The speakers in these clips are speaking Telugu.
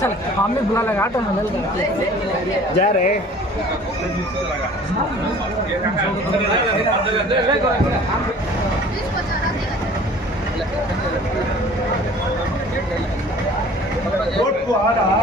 चल हम भी बुला लगा तो मिल जा रहे रोड को आ रहा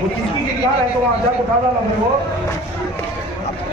वो किसकी के क्या है तो वहाँ जाकर उठा डाला मेरे को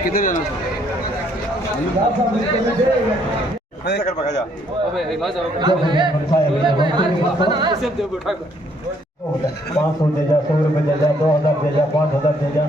किधर जाना पाँच सौ दे जा सौ रुपये दे जा दो। हज़ार दे जा पाँच हज़ार दे जा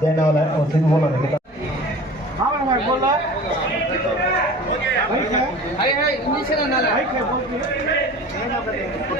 देने वाला है उसी को बोला नहीं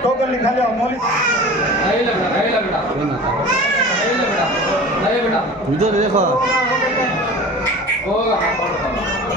टोकन लिखा लिया इधर देखो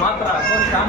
मात्र काम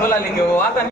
बोला लेंगे वो आता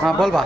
हाँ बोल बा।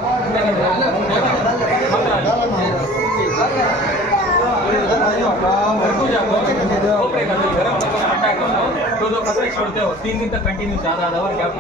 दो खतरे छोड़ते हो तीन दिन तक कंटिन्यू आधा आधा और गैप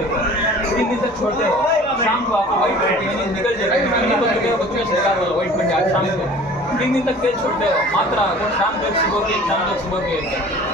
तीन दिन तक छोड़ते हो शाम को आपको व्हाइट निकल जाएगा तो बच्चे आज शाम को तीन दिन तक तेज छोड़ते हो मात्रा अगर शाम तक सुबह के शाम तक सुबह के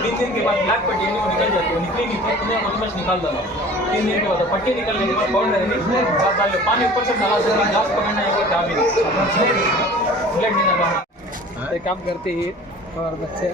तीन दिन के बाद ब्लैक पट्टी वो निकल जाती है निकली नहीं तो तुम्हें मधुमक्ष निकाल डालो तीन दिन के बाद तो पट्टी निकलने के बाद कौन रहेगी। घास डाल पानी ऊपर से डाला सकते घास पकड़ना है वो क्या भी ब्लैक नहीं डाला काम करते ही और बच्चे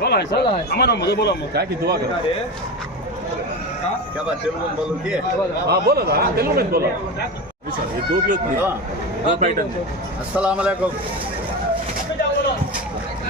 बोला है बोला है हमारा मुझे बोला मुझे क्या दुआ करो। हाँ? क्या बात हाँ, तेलुगु तो, हाँ, में बोलो के हाँ? बोलो ना तेलुगु में बोलो। ये दो प्लेट दो पैटर्न अस्सलाम वालेकुम।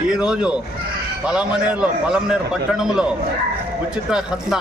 ఈరోజు పలమనేరులో పలమనేరు పట్టణంలో ఉచిత ఖత్న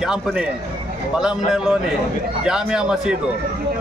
క్యాంపుని పలమనేరులోని జామియా మసీదు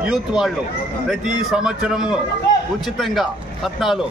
యూత్ వాళ్ళు ప్రతి సంవత్సరము ఉచితంగా ఖత్నాలు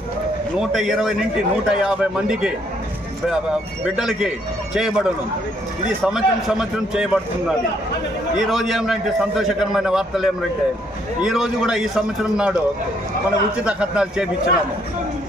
నూట ఇరవై నుండి నూట యాభై మందికి బిడ్డలకి చేయబడును. ఇది సంవత్సరం సంవత్సరం చేయబడుతున్నది. ఈరోజు రోజు ఏమంటే సంతోషకరమైన వార్తలు ఏమంటే ఈరోజు కూడా ఈ సంవత్సరం నాడు మనం ఉచిత కథనాలు చేపించినాము.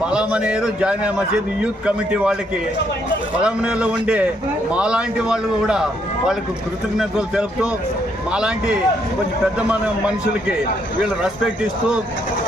పలామనేరు జామియా మసీద్ యూత్ కమిటీ వాళ్ళకి పలామనేరులో ఉండే మాలాంటి వాళ్ళు కూడా వాళ్ళకు కృతజ్ఞతలు తెలుపుతూ మాలాంటి కొంచెం పెద్ద మన మనుషులకి వీళ్ళు రెస్పెక్ట్ ఇస్తూ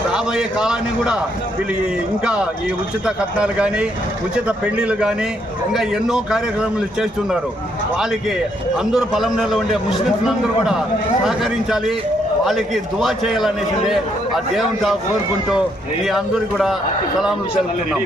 రాబోయే కాలాన్ని కూడా వీళ్ళు ఇంకా ఈ ఉచిత కట్నాలు కానీ ఉచిత పెళ్ళిళ్ళు కానీ ఇంకా ఎన్నో కార్యక్రమాలు చేస్తున్నారు. వాళ్ళకి అందరూ పొలంలో ఉండే ముస్లింస్ అందరూ కూడా సహకరించాలి. వాళ్ళకి దువా చేయాలనేసిందే ఆ దేవునితో కోరుకుంటూ మీ అందరూ కూడా సలాములు చెల్లుతున్నాం.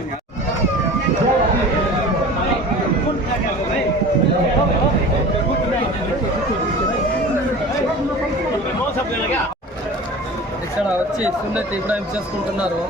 ఇక్కడ వచ్చి సున్నతి ఇబ్రాహిం చేసుకుంటున్నారు.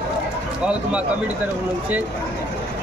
వాళ్ళకు మా కమిటీ తరఫు నుంచి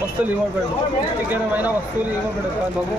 వస్తువులు ఇవ్వబడదు పుష్టికరమైన వస్తువులు ఇవ్వబడతాము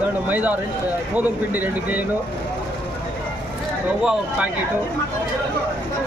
దాంట్లో మైదా రెండు గోధుమ పిండి రెండు కేజీలు రవ్వ ఒక ప్యాకెటు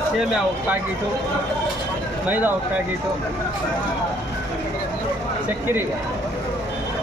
సేమియా ఒక ప్యాకెటు మైదా ఒక ప్యాకెటు చక్కెర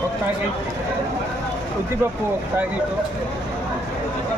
ఒక ప్యాకెట్ ఉద్దిపప్పు ఒక ప్యాకెటు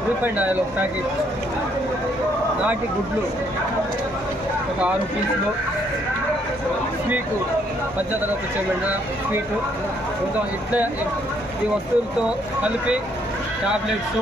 రీఫైండ్ ఆయిల్ ఒక ప్యాకెట్ నాటి గుడ్లు ఒక ఆరు పీసులు స్వీటు పచ్చదనకు చేయబడిన స్వీటు. ఇంకా ఇట్లా ఈ వస్తువులతో కలిపి టాబ్లెట్స్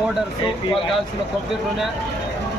పౌడర్స్ వాళ్ళకి కావాల్సిన కొబ్బరి నూనె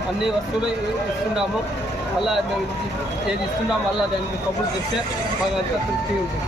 అన్ని వస్తువులు ఇస్తున్నాము. మేము ఏది ఇస్తున్నాము అలా దానికి కబుర్లు చెప్తే మాకు అంత తృప్తి ఉంటుంది.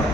అంతే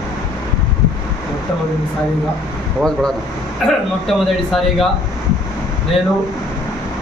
మొట్టమొదటిసారిగా आवाज बढ़ा दो మొట్టమొదటిసారిగా నేను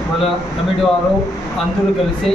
మన కమిటీ వారు అందరూ కలిసి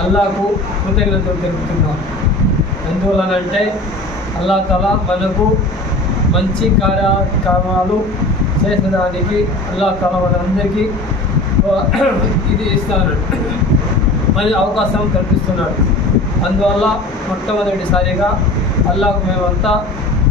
అల్లాకు కృతజ్ఞతలు తెలుపుతున్నాం ఎందువలనంటే అల్లా తల మనకు మంచి కార్యక్రమాలు చేసేదానికి అల్లా తల మనందరికీ ఇది ఇస్తాడు మరి అవకాశం కల్పిస్తున్నాడు. అందువల్ల మొట్టమొదటిసారిగా అల్లాకు మేమంతా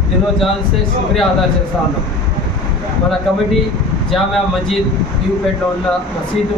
దినో జాన్సే శుక్రియా అదా చేస్తా ఉన్నాం. మన కమిటీ జామియా మజీద్ యూపేట్లో ఉన్న మసీదు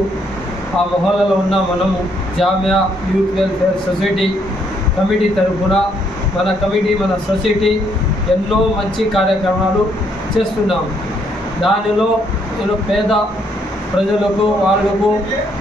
ఆ మొహల్లలో ఉన్న మనము Jamia youth welfare society committee తరఫున మన కమిటీ మన సొసైటీ ఎన్నో మంచి కార్యక్రమాలు చేస్తున్నాము దానిలో నేను పేద ప్రజలకు వాళ్ళకు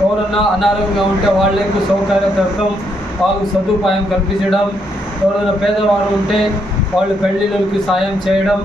ఎవరన్నా అనారోగ్యంగా ఉంటే వాళ్ళకు సౌకర్యకరం వాళ్ళకు సదుపాయం కల్పించడం ఎవరైనా పేదవారు ఉంటే వాళ్ళు పెళ్ళిళ్ళకి సాయం చేయడం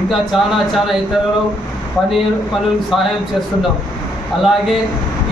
ఇంకా చాలా చాలా ఇతరులు పని పనులకు సహాయం చేస్తున్నాం. అలాగే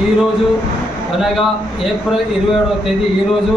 ఈరోజు అనగా ఏప్రిల్ ఇరవై ఏడవ తేదీ ఈరోజు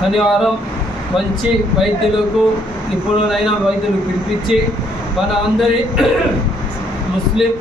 శనివారం మంచి వైద్యులకు నిపుణులైన వైద్యులు పిలిపించి మన అందరి ముస్లిం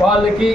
వాళ్ళకి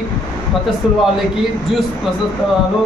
మతస్థుల వాళ్ళకి జ్యూస్ మతస్థులు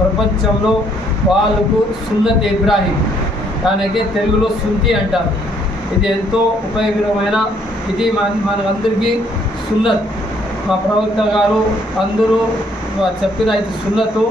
ప్రపంచంలో వాళ్ళకు సున్నత్ ఇబ్రాహిం. దానికి తెలుగులో సుంతి అంటారు. ఇది ఎంతో ఉపయోగకరమైన ఇది మన మనందరికీ సున్నత్. మా ప్రవక్త గారు అందరూ చెప్పిన ఇది సున్నతు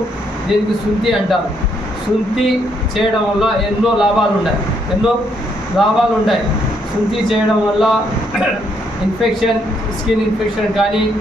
దీనికి సుంతి అంటారు. శుద్ధి చేయడం వల్ల ఎన్నో లాభాలు ఉన్నాయి ఎన్నో లాభాలు ఉన్నాయి శుద్ధి చేయడం వల్ల ఇన్ఫెక్షన్ స్కిన్ ఇన్ఫెక్షన్ కానీ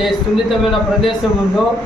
ఏ- సున్నితమైన ప్రదేశం ఉందో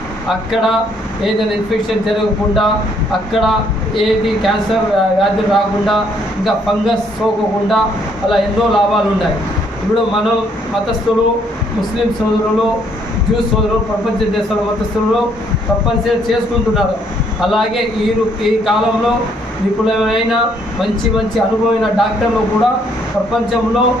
అక్కడ ఏదైనా ఇన్ఫెక్షన్ జరగకుండా అక్కడ ఏది క్యాన్సర్ వ్యాధులు రాకుండా ఇంకా ఫంగస్ సోకకుండా అలా ఎన్నో లాభాలు ఉన్నాయి. ఇప్పుడు మనం మతస్థులు ముస్లిం సోదరులు జ్యూస్ సోదరులు ప్రపంచ దేశాల మతస్థులు తప్పనిసరి చేసుకుంటున్నారు. అలాగే ఈ ఈ కాలంలో నిపుణమైన మంచి మంచి అనుభవమైన డాక్టర్లు కూడా ప్రపంచంలో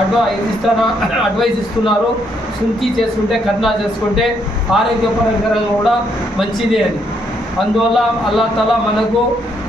అడ్వైజ్ ఇస్తారా అడ్వైజ్ ఇస్తున్నారు. శుంఠి చేసుకుంటే కర్ణా చేసుకుంటే ఆరోగ్యపరంగా కూడా మంచిదే అని అందువల్ల అల్లా తల మనకు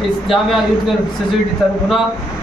ఈ జామియా యూత్ సొసైటీ తరఫున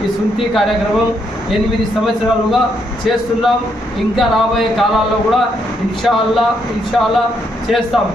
ఈ శుంఠి కార్యక్రమం ఎనిమిది సంవత్సరాలుగా చేస్తున్నాం. ఇంకా రాబోయే కాలాల్లో కూడా ఇన్షా అల్లా ఇన్షా అల్లా చేస్తాం.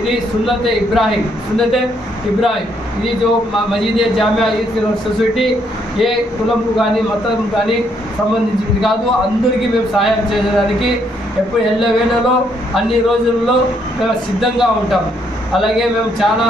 ఇది సున్నతే ఇబ్రాహీం సున్నతే ఇబ్రాహీం. ఇది జో మ- మజీదే జామియా యూత్ సొసైటీ ఏ కులంకు కానీ మతం కానీ సంబంధించింది కాదు. అందరికీ మేము సహాయం చేయడానికి ఎప్పుడు ఎల్లవేళలో అన్ని రోజుల్లో మేము సిద్ధంగా ఉంటాం. అలాగే మేము చాలా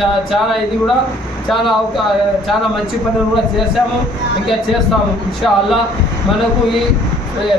చా- చాలా ఇది కూడా చాలా అవకా చాలా మంచి పనులు కూడా చేశాము. ఇంకా చేస్తాము ఇన్షా అల్లా మనకు ఈ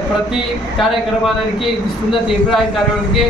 ప్రతి కార్యక్రమానికి ఇస్తున్న సున్నతి కార్యక్రమానికి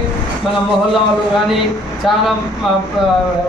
మన మొహల్లా వాళ్ళు కానీ చాలా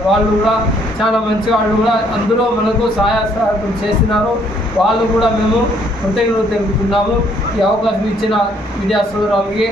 వాళ్ళు కూడా చాలా మంచి వాళ్ళు కూడా అందులో మనకు సహాయ సహాయం చేసినారు. వాళ్ళు కూడా మేము కృతజ్ఞతలు తెలుపుతున్నాము. ఈ అవకాశం ఇచ్చిన మీడియా సోదరులకి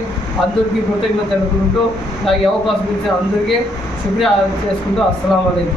అందరికీ కృతజ్ఞత తెలుపుకుంటూ నాకు ఈ అవకాశం ఇచ్చిన అందరికీ శుక్రియా చేసుకుంటూ అస్సలం అయికు